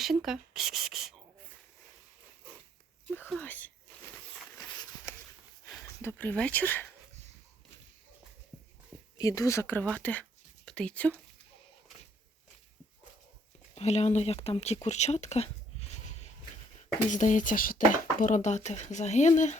машинка. Ксь-ксь-ксь. Михась. Добрий вечір. Іду закривати птицю. Гляну, як там ті курчатка. Мені здається, що те бородате загине.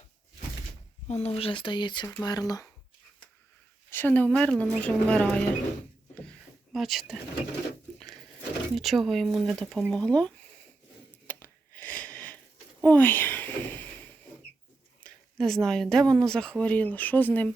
Воно вже, здається, вмерло. Ще не вмерло, але вже вмирає. Бачите? Нічого йому не допомогло. Ой. Не знаю, де воно захворіло, що з ним.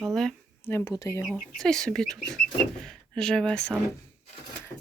Але не буде його. Цей собі тут живе сам.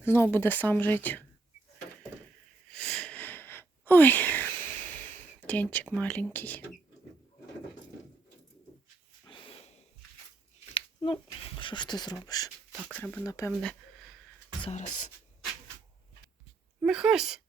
Знов буде сам жити. Ой, тенчик маленький. Ну, що ж ти зробиш? Так, треба, напевне, зараз. Михась.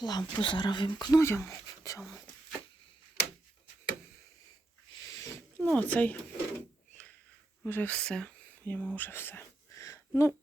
Лампу зараз вимкну йому цьому. Ну, оцей вже все. Йому вже все. Ну,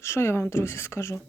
що я вам, друзі, скажу?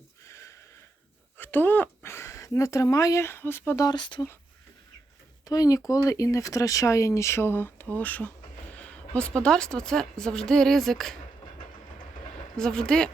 Хто не тримає господарство, той ніколи і не втрачає нічого. Того що господарство це завжди ризик. Завжди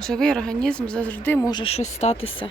живий організм, завжди може щось статися.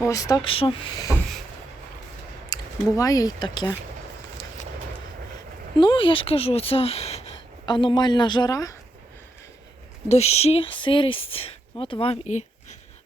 Ось так що буває і таке. Ну, я ж кажу, це аномальна жара, дощі, сирість. От вам і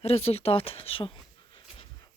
результат, що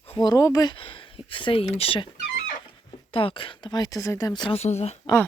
хвороби і все інше. Так, давайте зайдемо зразу за. А,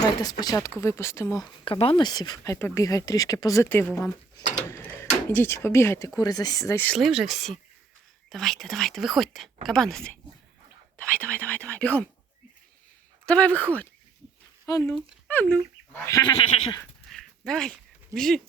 давайте спочатку випустимо кабаносів, хай побігають трішки позитиву вам. Ідіть, побігайте, кури зайшли вже всі. Давайте, давайте, виходьте, кабаноси. Давай, давай, давай, давай, бігом. Давай, виходь. Ану, ану. Давай, біжи.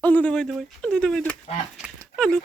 Ану, давай, давай. Ану, давай, давай. Ану.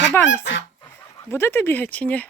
Кабаноси, будете бігати чи ні?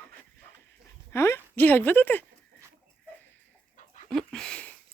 А? Бігати будете?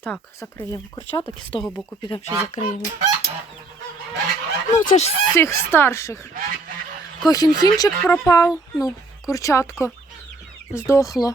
Так, закриємо курчаток і з того боку підемо ще закриємо. Ну, це ж з цих старших. Кохінхінчик пропав, ну, курчатко здохло.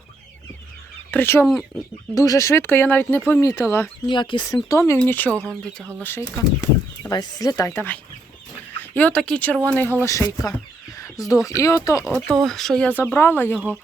Причому дуже швидко я навіть не помітила ніяких симптомів, нічого. Дивіться, голошейка. Давай, злітай, давай. І отакий червоний голошейка здох. І ото, ото, що я забрала його,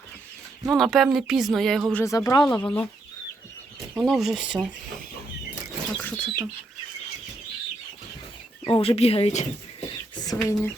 ну, напевне, пізно я його вже забрала, воно, воно вже все. Так, що це там? О, вже бігають свині.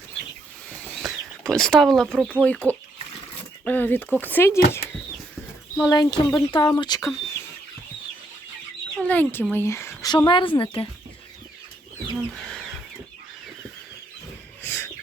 Поставила пропойку е, від кокцидій маленьким бентамочкам. Маленькі мої. Що мерзнете?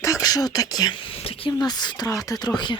Так що таке? Такі в нас втрати трохи.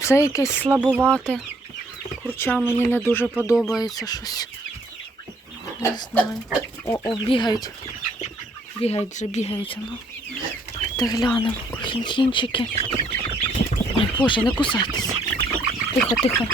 Все якесь слабувате. Курча мені не дуже подобається щось. Не знаю. О, о, бігають. Бігають вже, бігають. Ну. Давайте глянемо. Хінхінчики. Ой, боже, не кусайтеся. Тихо, тихо.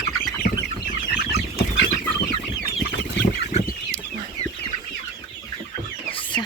Все.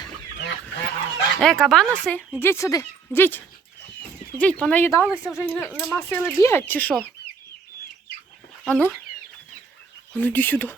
Е, кабаноси, ідіть сюди. Ідіть. Ідіть, понаїдалися вже нема сили бігати, чи що? Ану. Ану, йди сюди.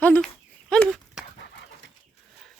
Ану, ану.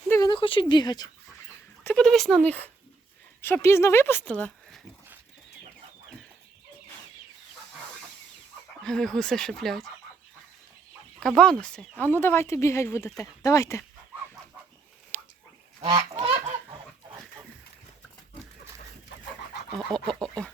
Диви, не хочуть бігати. Ти подивись на них. Що, пізно випустила? Гуси шиплять. Кабаноси. А ну давайте бігати будете. Давайте. О-о-о-о.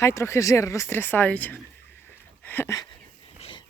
Хай трохи жир розтрясають.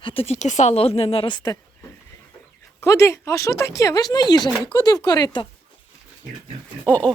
А то тільки сало одне наросте. Куди? А що таке? Ви ж наїжені. Куди в корита? О-о.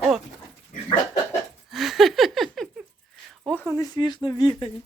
О. Ох, вони смішно бігають.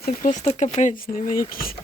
Це просто капець з ними якийсь.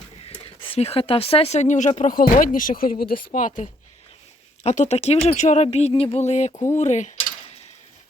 Сміхота. Все сьогодні вже прохолодніше, хоч буде спати. А то такі вже вчора бідні були, кури.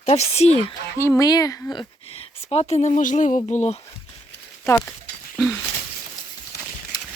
Та всі. І ми. Спати неможливо було. Так.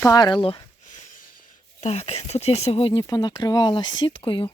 Парило. Так, тут я сьогодні понакривала сіткою.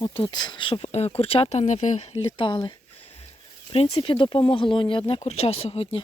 Отут, щоб е, курчата не вилітали. В принципі, допомогло. Ні одне курча сьогодні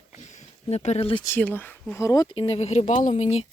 не перелетіло в город і не вигрібало мені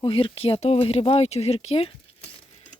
огірки. А то вигрібають огірки.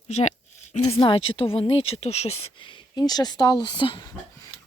Вже не знаю, чи то вони, чи то щось інше сталося.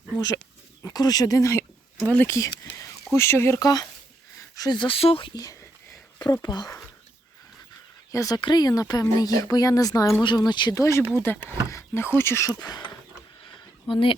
Може, коротше, один великий кущ огірка щось засох і пропав. Я закрию, напевне, їх, бо я не знаю, може вночі дощ буде. Не хочу, щоб вони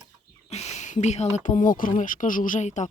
бігали по мокрому. Я ж кажу, вже і так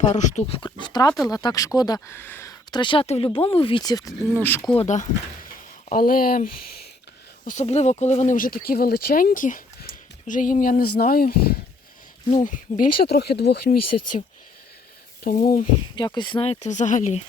пару штук втратила. Так шкода втрачати в будь-якому віці, ну, шкода. Але особливо, коли вони вже такі величенькі, вже їм я не знаю. Ну, більше трохи двох місяців. Тому якось, знаєте, взагалі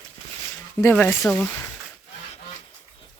де весело.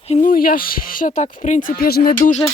Ну, я ж ще так, в принципі, ж не дуже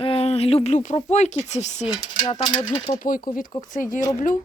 е, люблю пропойки ці всі. Я там одну пропойку від кокцидії роблю.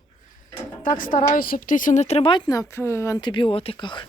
Так стараюся птицю не тримати на е, антибіотиках.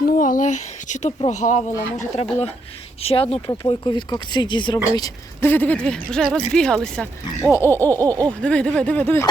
Ну, але чи то прогавила, може треба було ще одну пропойку від кокцидії зробити. Диви, диви, диви, вже розбігалися. О, о, о, о, о, диви, диви, диви, диви.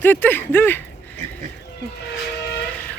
Ти, ти, диви.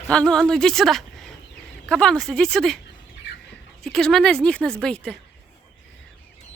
Ану, ану, йдіть сюди. Кабанус, ідіть сюди. Тільки ж мене з ніг не збийте.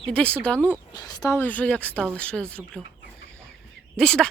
Іди сюди. Ну, стали вже як стали, що я зроблю. Іди сюди.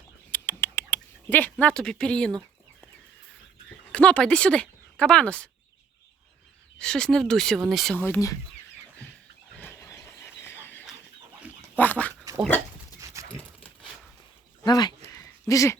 Іди, на тобі пір'їну. Кнопа, йди сюди. Кабанос. Щось не в дусі вони сьогодні. Вах, вах. О. Давай, біжи.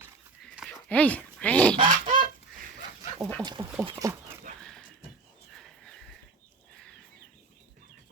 Ей, ей. О, о, о, о, о.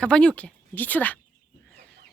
Кабанюки, йдіть сюди.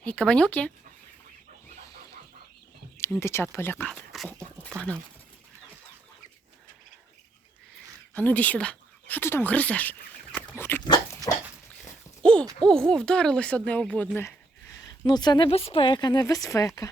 Ей, кабанюки. Індичат полякали. О, о, о, погнали. А ну йди сюди. Що ти там гризеш? О, ого, вдарилось одне об одне. Ну це небезпека, небезпека.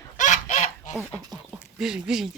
О, о, о, о, біжи, біжи.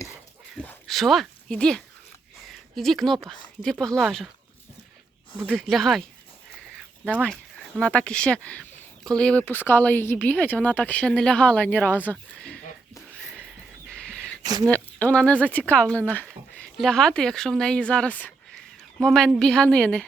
Що? Іди. Іди, кнопа, іди поглажу. Буди, лягай. Давай. Вона так іще, коли я випускала її бігати, вона так ще не лягала ні разу. Вона не зацікавлена лягати, якщо в неї зараз момент біганини.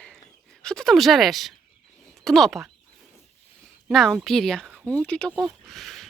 Що ти там жереш? Кнопа. На, он пір'я. У, ти така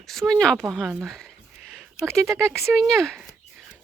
свиня погана. Ах ти така як свиня.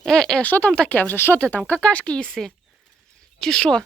Е, е, що там таке вже? Що ти там? Какашки їси? Чи що?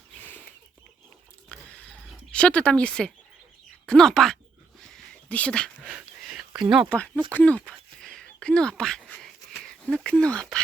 Що ти там їси? Кнопа! Іди сюди. Кнопа, ну кнопа. Кнопа. Ну кнопа.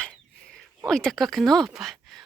Ой, така кнопа.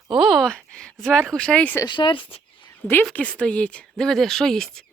О, зверху шерсть, дивки стоїть. Диви, що їсть?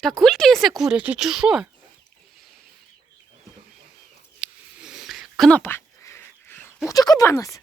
Та кульки їсе курячі, чи що? Кнопа. Ух ти кабанос.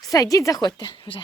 Все, йдіть, заходьте вже.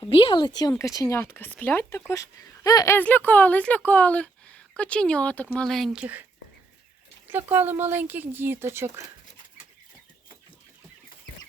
Побігали ті он каченятка, сплять також. Е, е, злякали, злякали. Каченяток маленьких. Злякали маленьких діточок.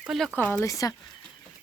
Полякалися.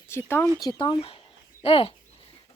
Ті там, ті там. Е,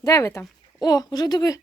де ви там? О, вже диви,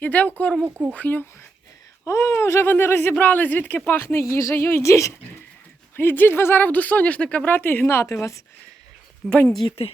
іде в корму кухню. О, вже вони розібрали, звідки пахне їжею. Йдіть. Йдіть, бо зараз буду соняшника брати і гнати вас. Бандіти.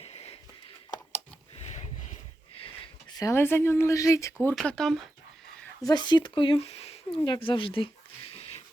Селезень он лежить, курка там за сіткою, як завжди.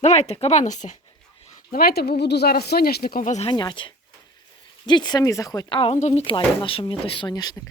Давайте, кабаносе. Давайте, бо буду зараз соняшником вас ганяти. Діть самі заходьте. А, он до мітла є наша мені той соняшник.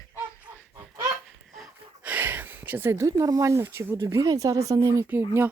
Чи зайдуть нормально, чи буду бігати зараз за ними півдня,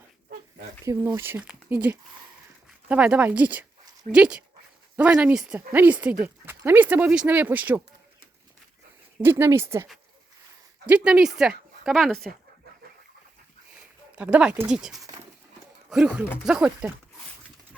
півночі. Іди. Давай, давай, йдіть. Йдіть. Давай на місце. На місце йди. На місце, бо більш не випущу. Йдіть на місце. Йдіть на місце, кабаноси. Так, давайте, йдіть. Хрю-хрю, заходьте.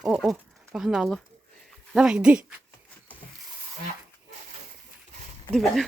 О, о, погнало. Давай, йди. Диви.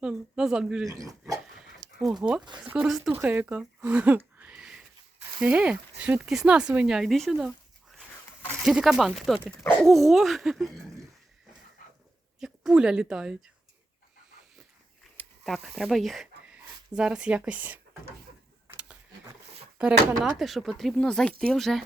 Назад біжить. Ого, скоростуха яка. Е, швидкісна свиня, йди сюди. Чи ти кабан, хто ти? Ого! Як пуля літають. Так, треба їх зараз якось переконати, що потрібно зайти вже.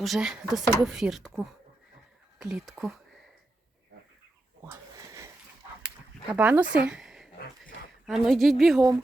Вже до себе фіртку, клітку. Кабануси. А ну йдіть бігом.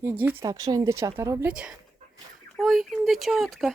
Ідіть так, що індичата роблять? Ой, індичатка.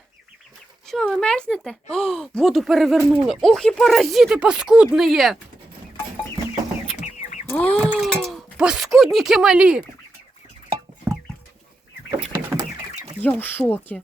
Що, ви мерзнете? О, воду перевернули. Ох, і паразити паскудні є. О, паскудники малі. Я в шокі.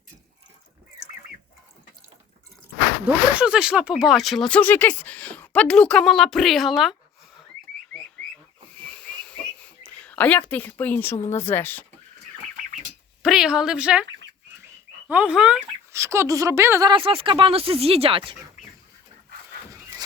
Добре, що зайшла, побачила. Це вже якась падлюка мала пригала. А як ти їх по-іншому назвеш? Пригали вже? Ага, шкоду зробили, зараз вас кабаноси з'їдять.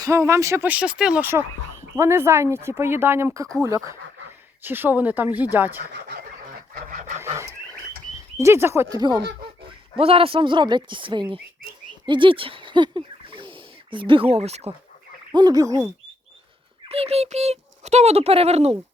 Вам ще пощастило, що вони зайняті поїданням какульок. Чи що вони там їдять. Ідіть, заходьте бігом, бо зараз вам зроблять ті свині. Ідіть збіговисько. Воно бігом. Пі-пі-пі. Хто воду перевернув?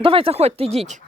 Давай заходьте, йдіть.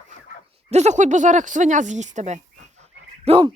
Де заходь, бо зараз свиня з'їсть тебе. Бігом.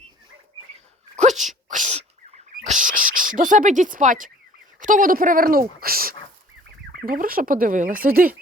Кш, кш, кш, кш, кш. До себе йдіть спать. Хто воду перевернув? Кш. Добре, що подивилась. Іди.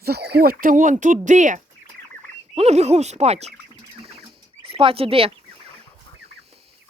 Заходьте вон туди. Воно бігом спать. Спать іди.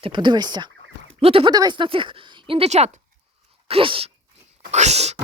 Ти подивися. Ну ти подивись на цих індичат. Киш. Кш.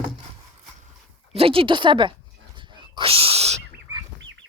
Зайдіть до себе. Кш.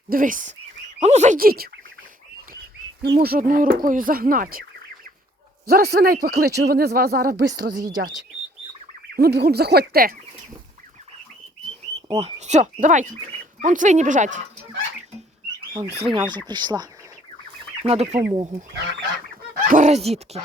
Дивись. А ну зайдіть. Не можу одною рукою загнати. Зараз свиней покличу, вони з вас зараз швидко з'їдять. Ну, бігом заходьте. О, все, давай. Вон свині біжать. Вон свиня вже прийшла на допомогу. Паразитки.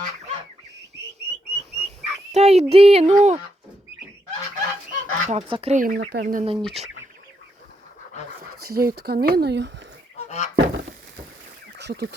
Та йди, ну. Так, закриємо, напевне, на ніч цією тканиною. Якщо тут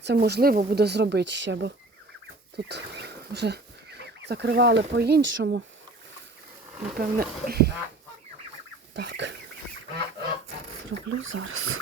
це можливо буде зробити ще, бо тут вже закривали по-іншому. Напевне. Так. Зроблю зараз.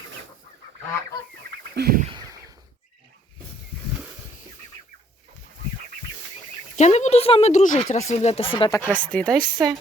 Я не буду з вами дружити, раз ви будете себе так вести, та й все.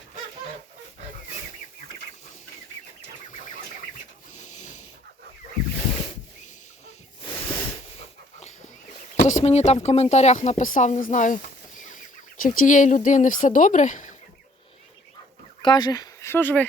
Хтось мені там в коментарях написав, не знаю, чи в тієї людини все добре. Каже, що ж ви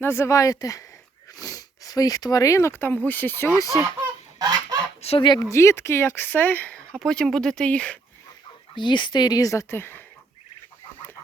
називаєте своїх тваринок, там гусі-сюсі, що як дітки, як все, а потім будете їх їсти і різати.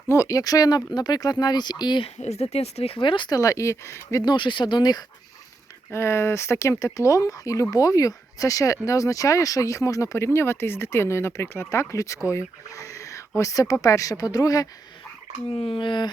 Ну, якщо я, наприклад, навіть і з дитинства їх виростила і відношуся до них з таким теплом і любов'ю, це ще не означає, що їх можна порівнювати з дитиною, наприклад, так, людською. Ось це по-перше. По-друге, е,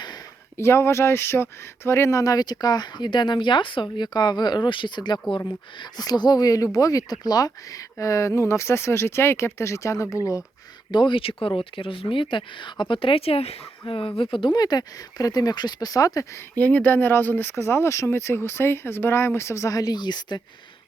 я вважаю, що тварина, навіть яка йде на м'ясо, яка вирощується для корму, заслуговує любові, тепла е, ну, на все своє життя, яке б те життя не було. Довге чи коротке, розумієте? А по-третє, е, ви подумайте перед тим, як щось писати, я ніде ні разу не сказала, що ми цих гусей збираємося взагалі їсти.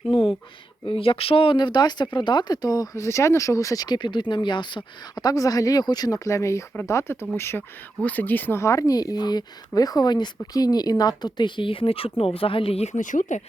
Ну, якщо не вдасться продати, то звичайно, що гусачки підуть на м'ясо. А так взагалі я хочу на плем'я їх продати, тому що гуси дійсно гарні і виховані, спокійні і надто тихі. Їх не чутно, взагалі їх не чути.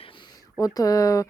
От е,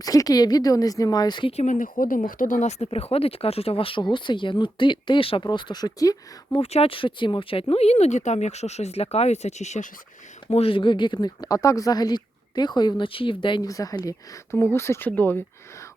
скільки я відео не знімаю, скільки ми не ходимо, хто до нас не приходить, кажуть, а у вас що гуси є? Ну ти, тиша просто, що ті мовчать, що ті мовчать. Ну іноді там, якщо щось злякаються чи ще щось можуть гикнути. А так взагалі тихо і вночі, і вдень і взагалі. Тому гуси чудові.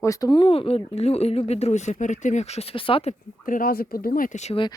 Ось тому, е, любі друзі, перед тим, як щось писати, три рази подумайте, чи ви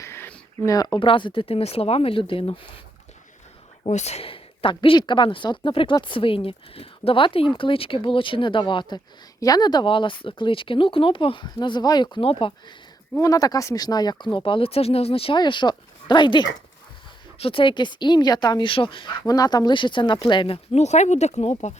образите тими словами людину. Ось. Так, біжіть, кабануси. От, наприклад, свині. Давати їм клички було чи не давати. Я не давала клички. Ну, кнопа називаю кнопа. Ну, вона така смішна, як кнопа, але це ж не означає, що. Давай йди! Що це якесь ім'я там і що вона там лишиться на плем'я. Ну, хай буде кнопа.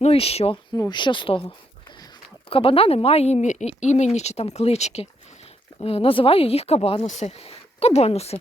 Ну і що? Ну, що з того? Кабана немає імені чи там клички. Е, Називаю їх кабануси. Кабануси.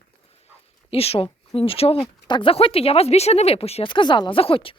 І що? Нічого. Так, заходьте, я вас більше не випущу. Я сказала, заходь.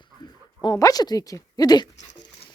О, бачите які? Іди.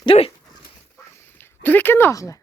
Диви. Диви, яке нагле.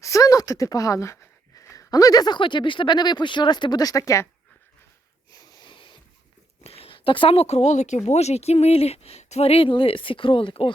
Свинота ти погано. А ну йди заходь, я більше тебе не випущу, раз ти будеш таке. Так само кроликів, боже, які милі тварини ці кролик. О,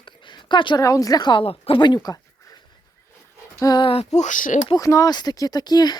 качера он злякала, кабанюка. Е, пух, пухнастики, такі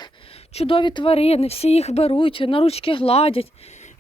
чудові тварини, всі їх беруть, на ручки гладять,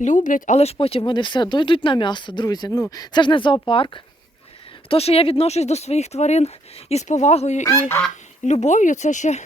люблять, але ж потім вони все дойдуть на м'ясо, друзі. Ну, це ж не зоопарк. То, що я відношусь до своїх тварин із повагою і любов'ю, це ще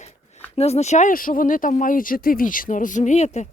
не означає, що вони там мають жити вічно, розумієте?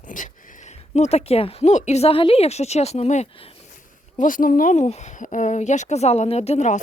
Ну таке. Ну і взагалі, якщо чесно, ми в основному, е, я ж казала не один раз,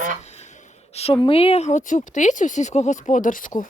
що ми оцю птицю сільськогосподарську,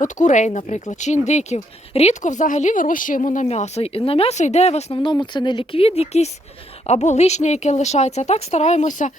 от курей, наприклад, чи індиків, рідко взагалі вирощуємо на м'ясо. На м'ясо йде в основному це не ліквід якийсь або лишнє, яке лишається. А так стараємося,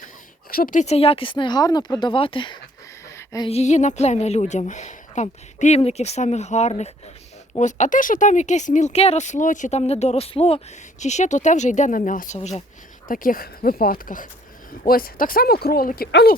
якщо птиця якісна і гарна, продавати е, її на плем'я людям. Там півників самих гарних. Ось. А те, що там якесь мілке росло, чи там не доросло, чи ще, то те вже йде на м'ясо вже в таких випадках. Ось, так само кроликів. А ну!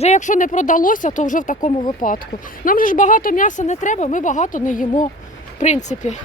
Вже якщо не продалося, то вже в такому випадку. Нам же ж багато м'яса не треба, ми багато не їмо, в принципі.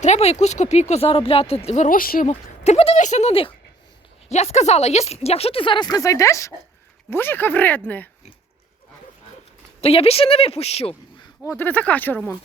Треба якусь копійку заробляти, вирощуємо. Ти подивися на них. Я сказала, якщо ти зараз не зайдеш, боже, яка вредне, то я більше не випущу. О, диви за качером.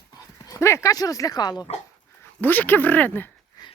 Диви, качура злякало. Боже, яке вредне.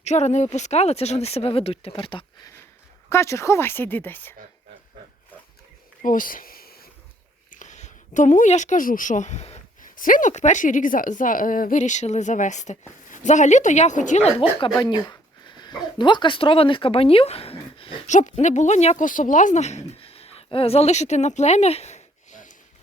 Вчора не випускали, це ж вони себе ведуть тепер так. Качур, ховайся, йди десь. Ось. Тому я ж кажу, що свинок перший рік за, за, е, вирішили завести. Взагалі-то я хотіла двох кабанів. Двох кастрованих кабанів, щоб не було ніякого соблазна е, залишити на плем'я.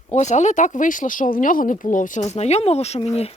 Ось, але так вийшло, що в нього не було цього знайомого, що мені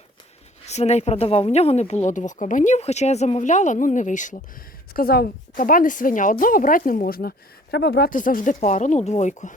свиней продавав. В нього не було двох кабанів, хоча я замовляла, ну не вийшло. Сказав, кабан і свиня, одного брати не можна. Треба брати завжди пару, ну, двойку.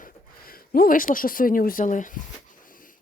Ну, вийшло, що свиню взяли.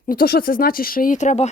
Ну, то що це значить, що її треба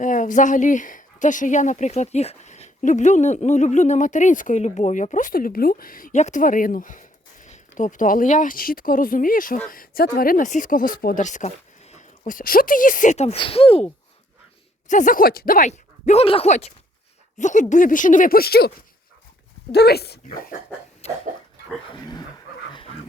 е, взагалі, те, що я, наприклад, їх люблю, не, ну, люблю не материнською любов'ю, а просто люблю як тварину. Тобто, але я чітко розумію, що ця тварина сільськогосподарська. Ось, що ти їси там? Фу! Це заходь, давай! Бігом заходь! Заходь, бо я більше не випущу! Дивись!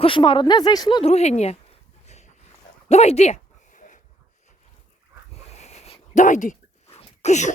Кошмар, одне зайшло, друге ні. Давай йди! Давай йди! Киш!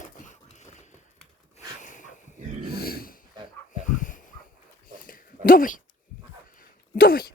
Давай! Давай!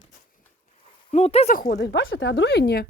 Ну, ти заходиш, бачите, а другий ні.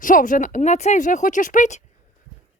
Що, вже на- на цей вже хочеш пити?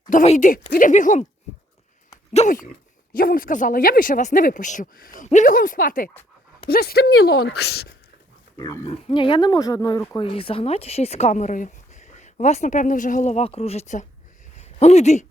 Давай йди, йди бігом. Давай. Я вам сказала, я більше вас не випущу. Не бігом спати. Вже стемніло он. Кш. Ні, я не можу одною рукою їх загнати, ще й з камерою. У вас, напевно, вже голова кружиться. А ну йди.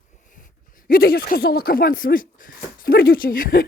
Іди, я сказала, кабан смер... смердючий.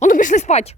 А ну пішли спать.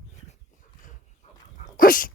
Куш!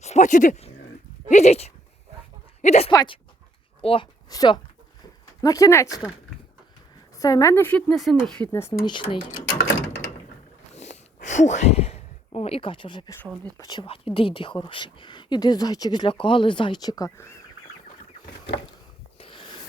Спать іди. Ідіть. Іди спать. О, все. На кінець-то. Це в мене фітнес і них фітнес нічний. Фух. О, і Катя вже пішов відпочивати. Іди, йди, хороший. Іди, зайчик, злякали зайчика.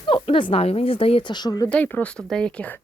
Ну, не знаю, мені здається, що в людей просто в деяких.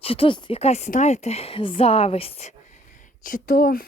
Чи то якась, знаєте, зависть, чи то.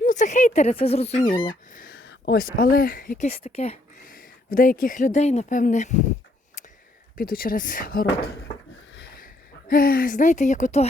Ну, це хейтери, це зрозуміло. Ось, але якесь таке в деяких людей, напевне, піду через город. Е, знаєте, як ото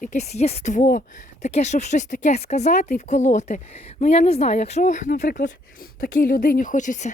якесь єство, таке, щоб щось таке сказати і вколоти. Ну, я не знаю, якщо, наприклад, такій людині хочеться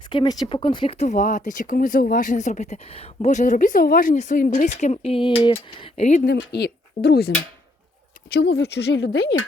з кимось чи поконфліктувати, чи комусь зауваження зробити. Боже, робіть зауваження своїм близьким і рідним і друзям. Чому ви в чужій людині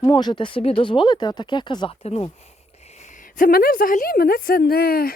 можете собі дозволити отаке казати? Ну, це мене взагалі мене це не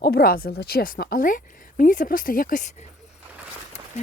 образило, чесно. Але мені це просто якось е,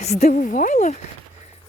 здивувало,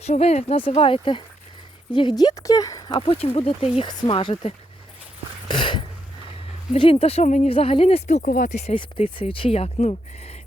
що ви називаєте їх дітки, а потім будете їх смажити. Блін, то що мені взагалі не спілкуватися із птицею, чи як? Ну,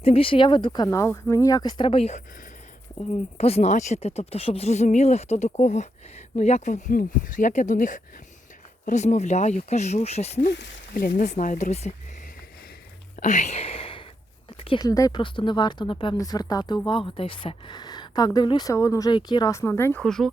тим більше я веду канал, мені якось треба їх позначити, тобто, щоб зрозуміли, хто до кого, ну як, ну, як я до них розмовляю, кажу щось. Ну, блін, не знаю, друзі. Ай. На Таких людей просто не варто, напевне, звертати увагу та й все. Так, дивлюся, он уже який раз на день хожу,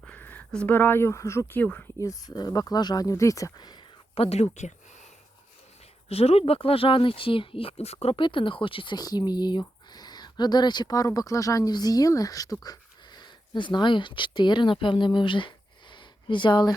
збираю жуків із е, баклажанів. Дивіться, падлюки. Жируть баклажани ті, їх скропити не хочеться хімією. Вже, до речі, пару баклажанів з'їли, штук, не знаю, чотири, напевне, ми вже взяли.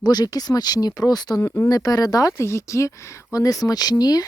Боже, які смачні, просто не передати, які вони смачні,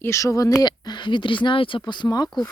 і що вони відрізняються по смаку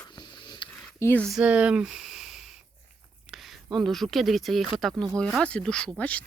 із. Вон жуки, дивіться, я їх отак ногою раз і душу, бачите?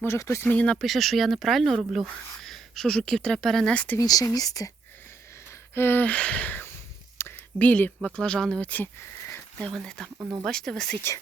Може хтось мені напише, що я неправильно роблю, що жуків треба перенести в інше місце. Е, білі баклажани оці. Де вони там? Воно, бачите, висить.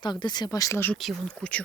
Так, де це я бачила жуків вон кучу.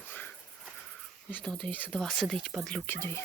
Ось до, дивіться, два сидить падлюки дві.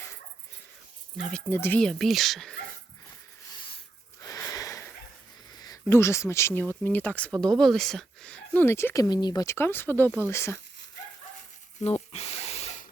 Навіть не дві, а більше. Дуже смачні. От мені так сподобалися. Ну, не тільки мені, і батькам сподобалися. Ну,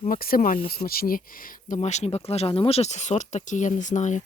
максимально смачні домашні баклажани. Може, це сорт такий, я не знаю.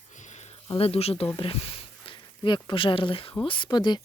Але дуже добре. Як пожерли. Господи,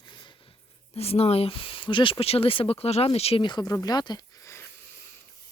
не знаю. Вже ж почалися баклажани, чим їх обробляти,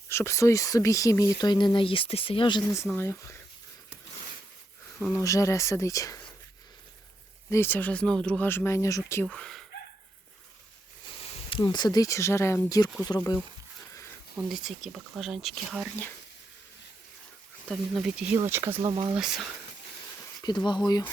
щоб собі хімії той не наїстися. Я вже не знаю. Воно жере сидить. Дивіться, вже знов друга жменя жуків. Вон сидить, жере, он дірку зробив. Вон дивіться, які баклажанчики гарні. Там навіть гілочка зламалася під вагою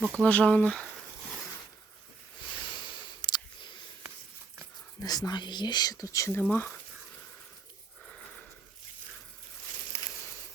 баклажана. Не знаю, є ще тут чи нема.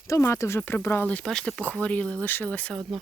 Томати вже прибрались, бачите, похворіли, лишилося одно.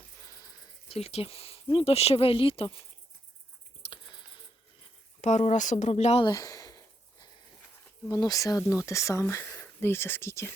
Тільки, ну, дощове літо. Пару раз обробляли. Воно все одно те саме. Дивіться, скільки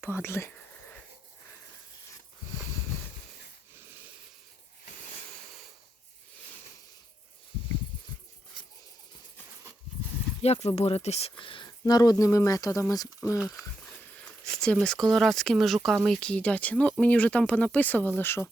падли. Як ви боретесь народними методами з, е, з цими з колорадськими жуками, які їдять? Ну, мені вже там понаписували, що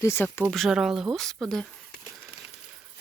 дивіться, як пообжирали, господи.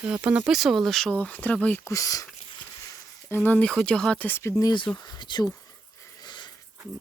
Е, Понаписували, що треба якусь е, на них одягати з-під низу цю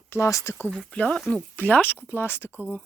пластикову пля... ну, пляшку пластикову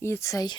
і цей.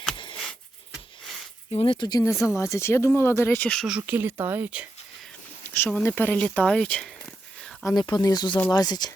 І вони тоді не залазять. Я думала, до речі, що жуки літають, що вони перелітають, а не понизу залазять.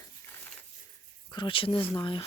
Коротше, не знаю,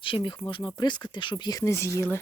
чим їх можна оприскати, щоб їх не з'їли.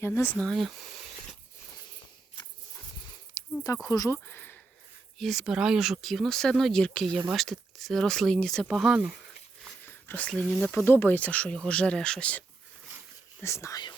Я не знаю. Ну, так хожу і збираю жуків. Ну, все одно дірки є. Бачите, це рослині це погано. Рослині не подобається, що його жере щось. Не знаю.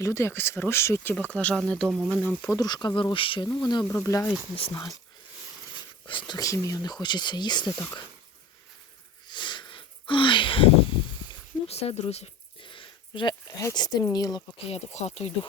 Люди якось вирощують ті баклажани вдома. У мене подружка вирощує. Ну, вони обробляють, не знаю. Ту хімію не хочеться їсти так. Ой. Ну все, друзі. Вже геть стемніло, поки я в хату йду.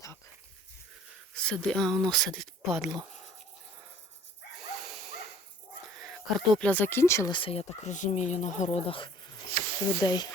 Так. Сиди, а воно сидить, падло. Картопля закінчилася, я так розумію, на городах людей.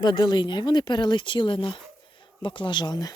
Баделиня. І вони перелетіли на баклажани.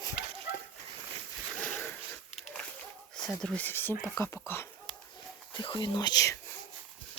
Все, друзі, всім пока-пока. Тихої ночі.